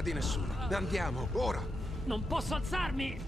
Terra di nessuno. Andiamo, ora. Non posso alzarmi!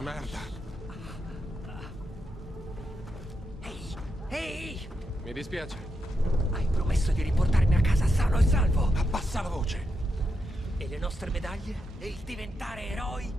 Merda. Ehi! Ehi! Mi dispiace. Hai promesso di riportarmi a casa sano e salvo! Abbassa la voce. E le nostre medaglie? E il diventare eroi?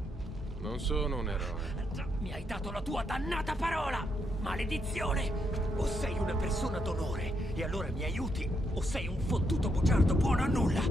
Non sono un eroe. Mi hai dato la tua dannata parola! Maledizione! O sei una persona d'onore e allora mi aiuti, o sei un fottuto bugiardo buono a nulla!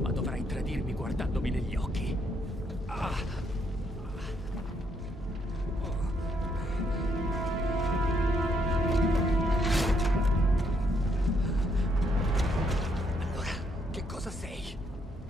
Ma dovrai tradirmi guardandomi negli occhi. Ah!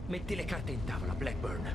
Metti le carte in tavola, Blackburn.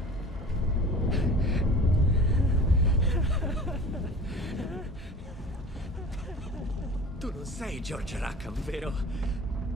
Tu non sei George Rackham, vero?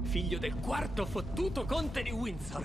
Figlio del quarto fottuto conte di Windsor.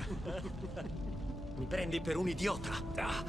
Mi prendi per un idiota. Ah.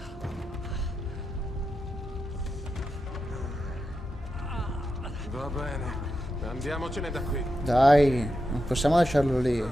Va bene. Andiamocene da qui. Dai, non possiamo lasciarlo lì.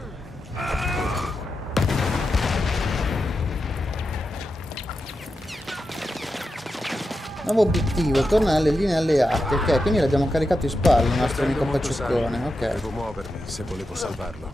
Nuovo obiettivo, torna alle linee alleate. Ok, quindi l'abbiamo caricato in spalle il nostro amico pacioccone. Ok. Devo muovermi se volevo salvarlo.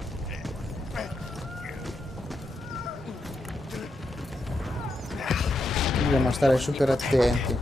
Dobbiamo stare super attenti.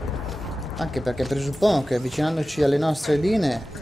Anche perché presuppongo che avvicinandoci alle nostre linee...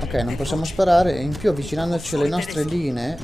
Ok, non possiamo sparare. In più avvicinandoci alle nostre linee...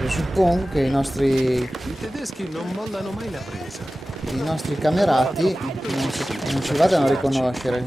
Presuppongo che i nostri, I tedeschi non mollano mai la presa. I nostri camerati non, si- non ci vadano a riconoscere.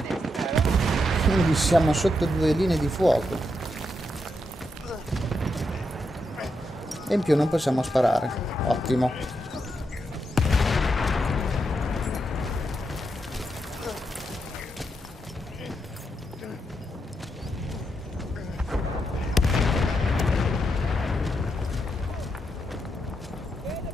Quindi siamo sotto due linee di fuoco. E in più non possiamo sparare. Ottimo.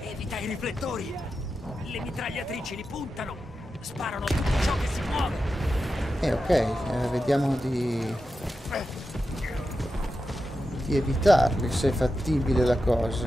Evita i riflettori! Le mitragliatrici li puntano! Sparano tutto ciò che si muove! E ok, eh, vediamo di... di evitarli se è fattibile la cosa.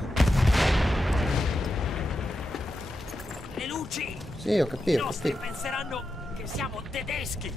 Le luci! Sì, ho I capito, ho nostri capito. penseranno che siamo tedeschi!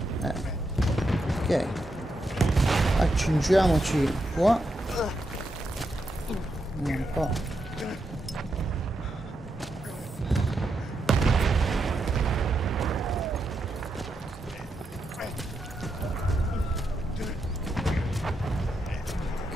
Ok. Accingiamoci qua. Un po'.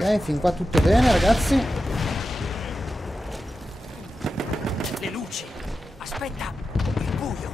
Ok, fin qua tutto bene ragazzi. Le luci! Aspetta! Il buio!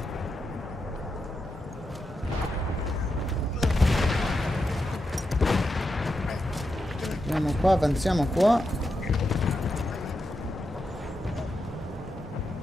Andiamo qua, avanziamo qua.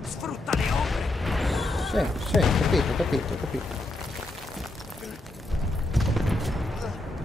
Sfrutta le ombre! Sì, sì, capito, capito, capito.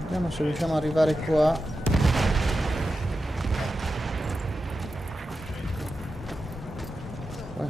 Vediamo se riusciamo ad arrivare qua.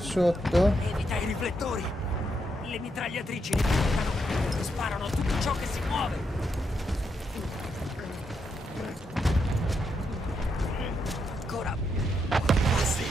Sotto. Evita i riflettori! Le mitragliatrici li puntano! Sparano tutto ciò che si muove! Ancora! Passi!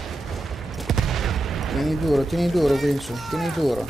Tieni duro, tieni duro, Wilson. Tieni duro.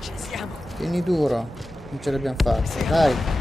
Ci siamo! Tieni duro. Non ce l'abbiamo fatta. Dai.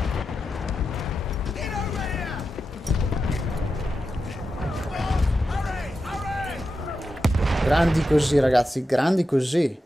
Grandi così, ragazzi. Grandi così.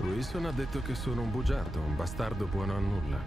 Wilson ha detto che sono un bugiardo, un bastardo buono a nulla.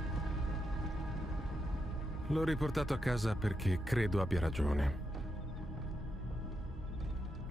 L'ho riportato a casa perché credo abbia ragione.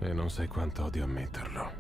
E non sai quanto odio ammetterlo.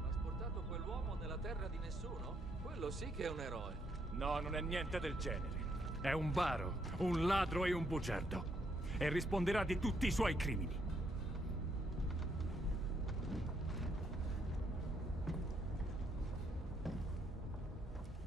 Trasportato quell'uomo nella terra di nessuno? Quello sì che è un eroe. No, non è niente del genere. È un baro, un ladro e un bugiardo. E risponderà di tutti i suoi crimini.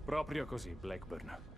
Proprio così, Blackburn.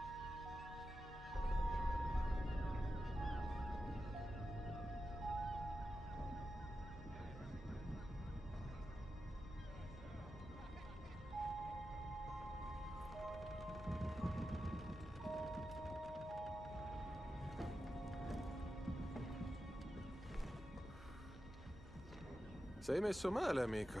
Sei messo male, amico.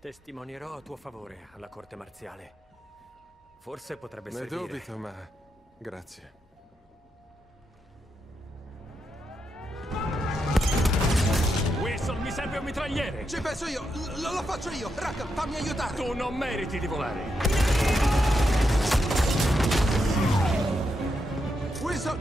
Testimonierò a tuo favore alla corte marziale. Forse potrebbe Ne servire. dubito, ma grazie. Wilson, mi serve un mitragliere! Ci penso io, L- lo faccio io. Raga, fammi aiutare. Tu non meriti di volare! Wilson,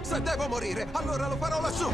se devo morire, allora lo farò lassù.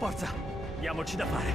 Forza, diamoci da fare.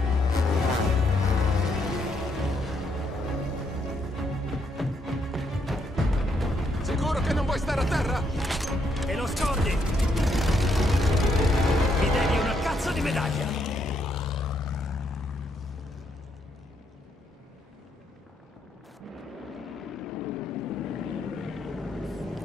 Sicuro che non vuoi stare a terra? E lo scordi! Mi devi una cazzo di medaglia!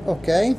Ok. E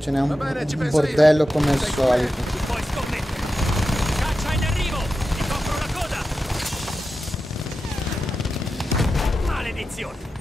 ce n'è un, bene, un penso io. bordello come al solito. Puoi scommettere! Caccia in arrivo! Ti copro la coda! Maledizione!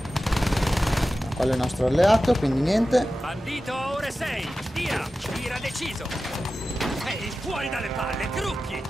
Quello è il nostro alleato, quindi niente. Bandito ore 6! Via! Tira deciso! Ehi, fuori dalle palle, trucchi!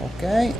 Ok.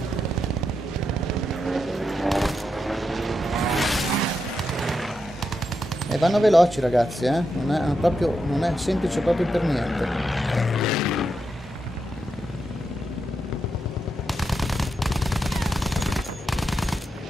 E vanno veloci ragazzi, eh? Non è proprio, non è semplice proprio per niente.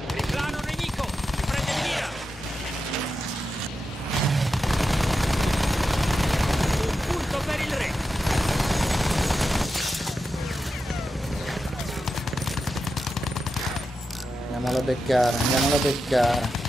Triplano nemico! Ti prende di mira! Un punto per il re! Andiamolo a beccare, andiamolo a beccare.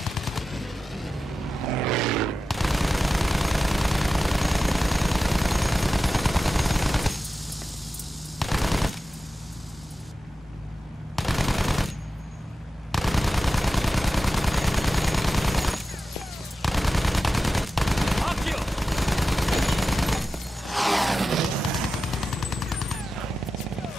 Occhio!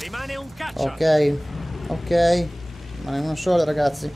Rimane un caccia! Ok, ok. Ma ne è uno solo ragazzi.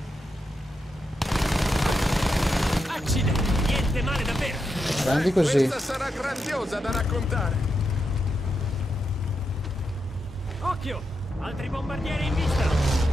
Accidenti! Niente male davvero! Prendi così. Questa sarà grandiosa da raccontare. Occhio! Altri bombardieri in vista!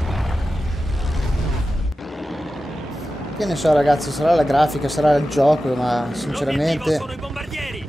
Che ne so ragazzi, sarà la grafica, sarà il gioco, ma sinceramente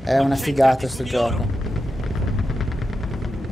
è una figata sto gioco.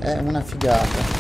È una figata.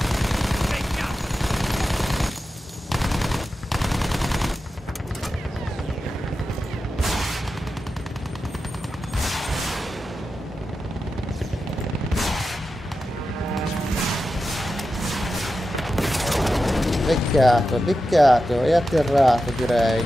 Beccato, beccato, è atterrato direi.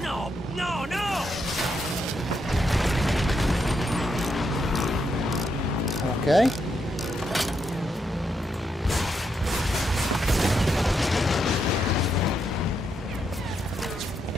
No, no, no! Ok.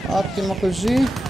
Ottimo così.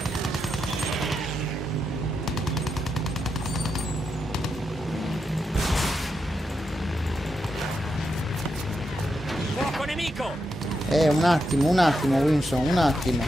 Attimo, un attimo, Winson, un attimo.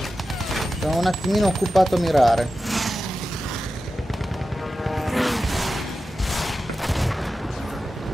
Sono un attimino occupato a mirare.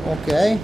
Ok.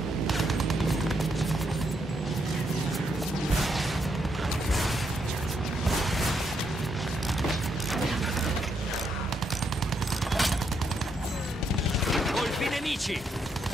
Colpi nemici!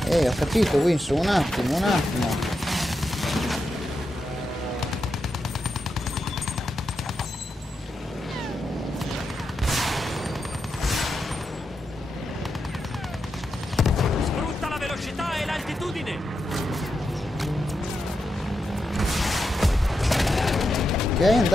Eh, ho capito, Winson, un attimo, un attimo.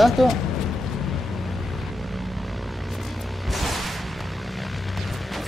passato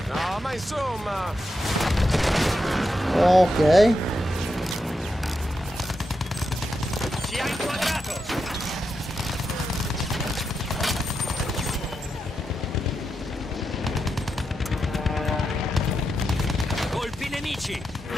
No, ma insomma! Ok.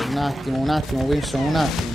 Un attimo, un attimo, Wilson, un attimo.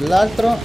Avanti l'altro.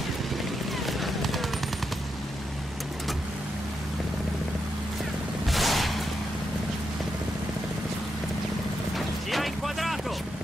Ci ha inquadrato!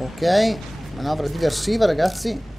Ok, manovra diversiva ragazzi.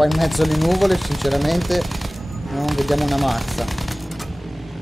Qua in mezzo alle nuvole sinceramente non vediamo una mazza.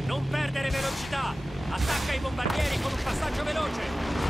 Non perdere velocità! Attacca i bombardieri con un passaggio veloce!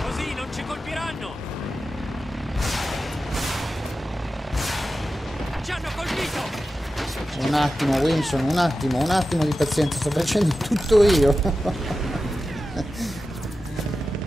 Così non ci colpiranno! Ci hanno colpito! Un attimo Wilson, un attimo, un attimo di pazienza, sto facendo tutto io.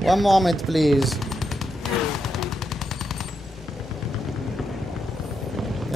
One moment please.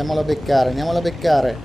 Andiamola a beccare, andiamola a beccare.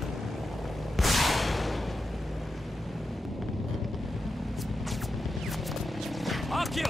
Occhio!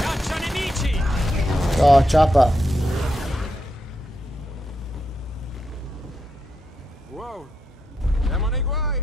Caccia nemici! Oh, ciapa. Wow. Siamo nei guai.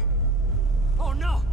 Oh no!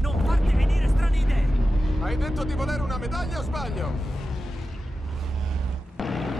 Non farti venire strane idee! Hai detto di volere una medaglia o sbaglio?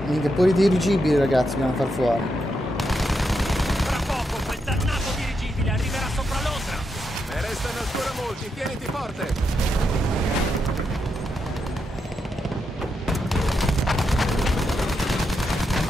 Minchia, pure i dirigibili ragazzi dobbiamo far fuori. Fra poco quel dannato dirigibile arriverà sopra Londra! Ne restano ancora molti, tieniti forte.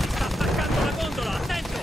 Sta attaccando la gondola! Attento!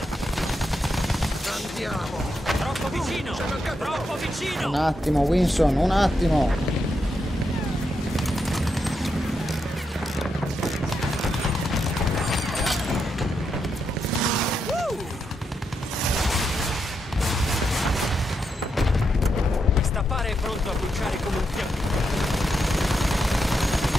Andiamo. Troppo vicino! Troppo Un vicino! attimo Wilson, un attimo.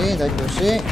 Così, dai così.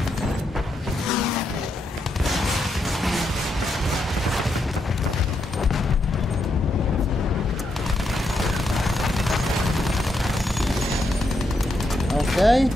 Ok.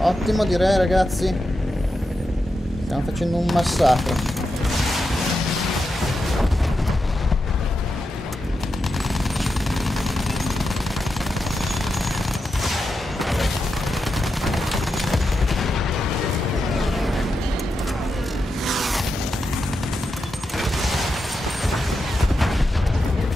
Ottimo direi ragazzi. Stiamo facendo un massacro.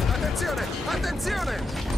Attenzione, attenzione.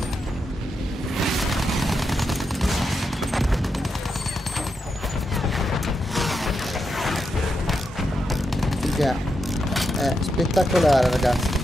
È spettacolare ragazzi.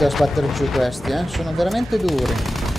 Da sbattere giù questi, eh? Sono veramente duri.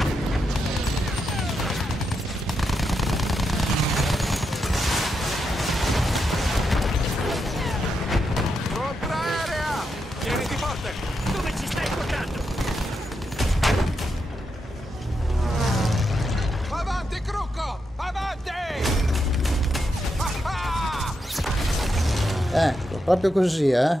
Proprio così, eh.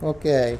ok.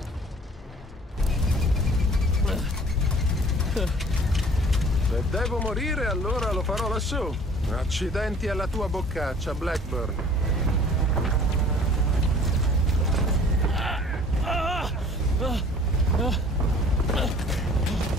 Se devo morire, allora lo farò lassù. Accidenti alla tua boccaccia, Blackburn.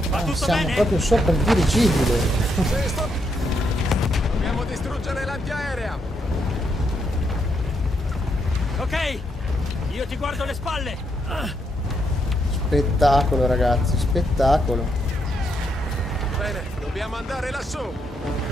Ah, tutto siamo bene? proprio sopra il dirigibile. Dobbiamo distruggere l'antiaerea! Ok! Io ti guardo le spalle! Spettacolo, ragazzi, spettacolo. Bene, dobbiamo andare lassù!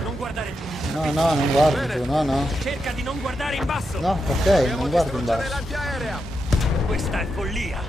non guardare giù! No, no, non guardo tu, no, no. Cerca di non guardare in basso! No, ok, Dobbiamo non guardo in distruggere basso. Questa è follia!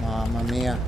Mamma mia.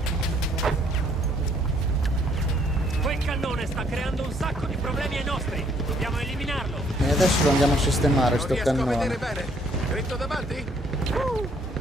Quel cannone sta creando un sacco di problemi ai nostri! Dobbiamo eliminarlo! E adesso lo andiamo a sistemare Non sto cannone. bene! Dritto davanti?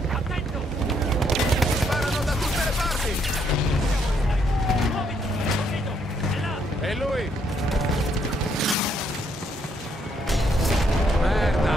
Attento! Sparano da tutte le parti! E lui? Merda!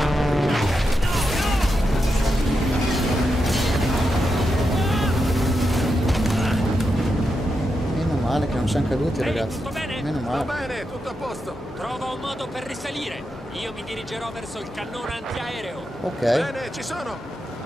Meno male che non siamo caduti, Ehi, ragazzi. Meno Va male. bene, tutto a posto! Trova un modo per risalire! Io mi dirigerò verso il cannone antiaereo! Ok, Bene, ci sono!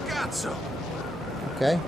Cazzo! ok.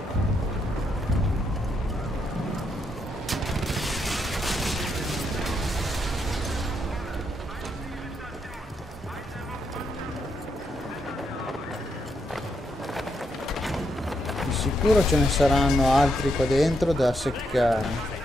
Di sicuro ce ne saranno altri qua dentro da seccare.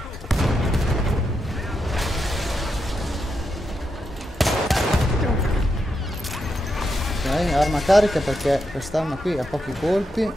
Arma carica perché quest'arma qui ha pochi colpi.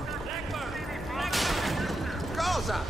Cosa?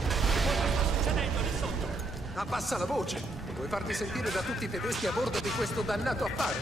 Abbassa la voce! Vuoi farti sentire da tutti i tedeschi a bordo di questo dannato affare?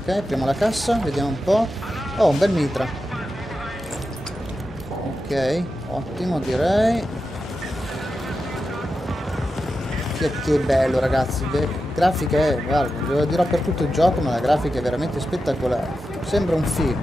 Ok, apriamo la cassa, vediamo un po'. Oh, un bel mitra. Ok, ottimo direi. Che, che bello ragazzi, le grafiche, guarda, ve lo dirò per tutto il gioco, ma la grafica è veramente spettacolare. Sembra un film.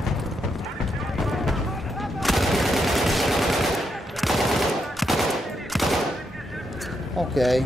Ok.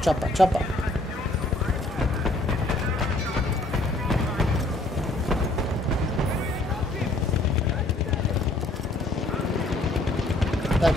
Ciappa, ciappa.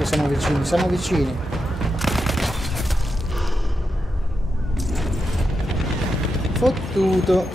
Siamo vicini, siamo vicini. Fottuto.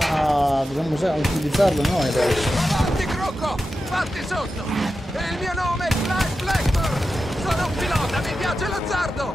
Ah, dobbiamo usare- utilizzarlo noi adesso. Avanti, Crocco! Fatti sotto! E il mio nome è Clyde Blackburn! Sono un pilota, mi piace l'azzardo!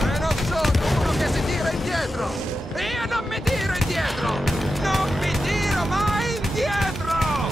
E non sono uno che si tira indietro! Io non mi tiro indietro! Non mi tiro mai indietro!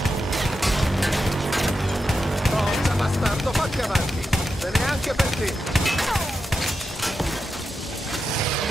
Forza, bastardo, fatti avanti! Se neanche per te!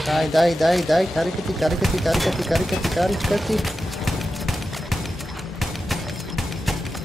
Dai, dai, dai, dai, caricati, caricati, caricati, caricati, caricati.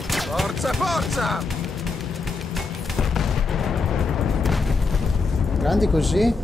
Forza, forza! Grandi così.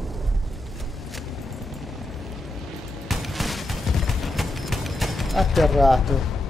Atterrato.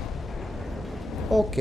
Ok.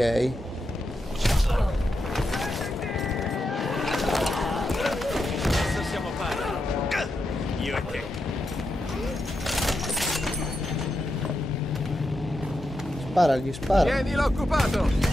Sparagli, spara. Tienilo occupato!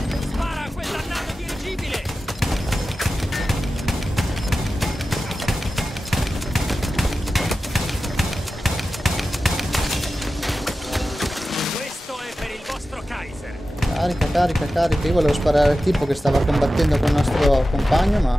Carica, carica. Io volevo sparare al tipo che stava combattendo con il nostro compagno, ma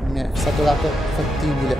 non mi è stato dato fattibile.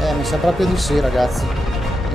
Eh, mi sa proprio di sì, ragazzi.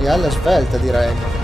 E alla svelta, direi.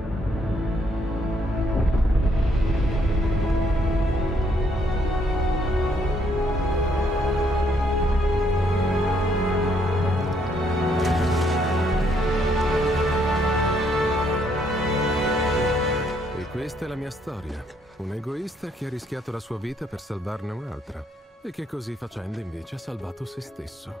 Questa è la mia storia. Un egoista che ha rischiato la sua vita per salvarne un'altra. E che così facendo invece ha salvato se stesso.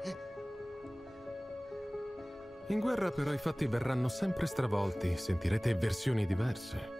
In guerra però i fatti verranno sempre stravolti, sentirete versioni diverse.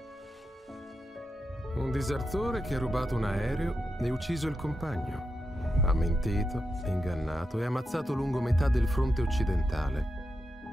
Un disertore che ha rubato un aereo e ucciso il compagno. Ha mentito, ingannato e ammazzato lungo metà del fronte occidentale,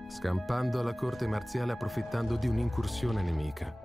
scampando alla corte marziale approfittando di un'incursione nemica.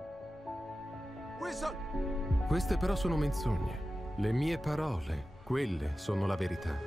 Wilson! Queste però sono menzogne. Le mie parole, quelle sono la verità.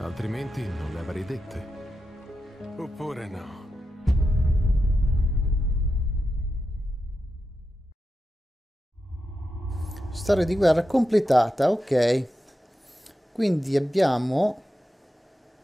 Altrimenti non le avrei dette. Oppure no. Storia di guerra completata, ok. Quindi abbiamo...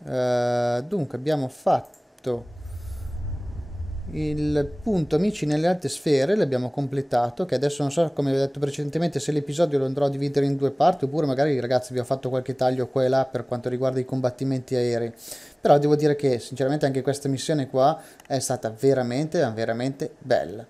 eh, dunque, abbiamo fatto il punto amici nelle alte sfere, l'abbiamo completato, che adesso non so, come vi ho detto precedentemente, se l'episodio lo andrò a dividere in due parti, oppure magari ragazzi vi ho fatto qualche taglio qua e là per quanto riguarda i combattimenti aerei. Però devo dire che sinceramente anche questa missione qua è stata veramente, veramente bella.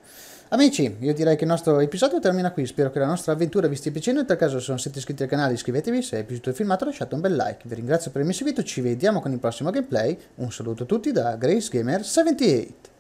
Amici, io direi che il nostro episodio termina qui, spero che la nostra avventura vi stia piacendo, in tal caso se non siete iscritti al canale iscrivetevi, se è piaciuto il filmato lasciate un bel like, vi ringrazio per avermi seguito, ci vediamo con il prossimo gameplay, un saluto a tutti da Grace Gamer 78.